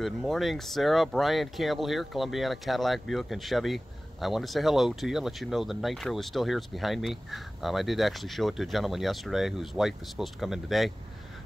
Good morning, Sarah. Bryan Campbell here, Columbiana Cadillac, Buick, and Chevy. I want to say hello to you and let you know the Nitro is still here. It's behind me. Um, I did actually show it to a gentleman yesterday whose wife is supposed to come in today.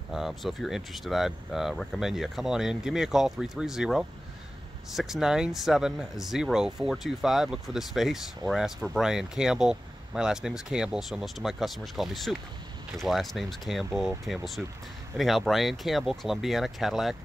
Um, so if you're interested, I'd uh, recommend you come on in. Give me a call, 330 697 0425. Look for this face or ask for Bryan Campbell. My last name is Campbell, so most of my customers call me Soup. His last name's Campbell, Campbell Soup. Anyhow, Bryan Campbell, Columbiana Cadillac,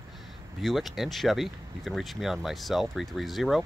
Buick, and Chevy. You can reach me on my cell, 330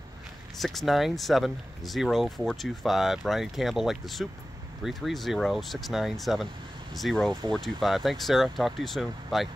697 0425. Bryan Campbell, like the soup, 330 697 0425. Thanks, Sarah. Talk to you soon. Bye.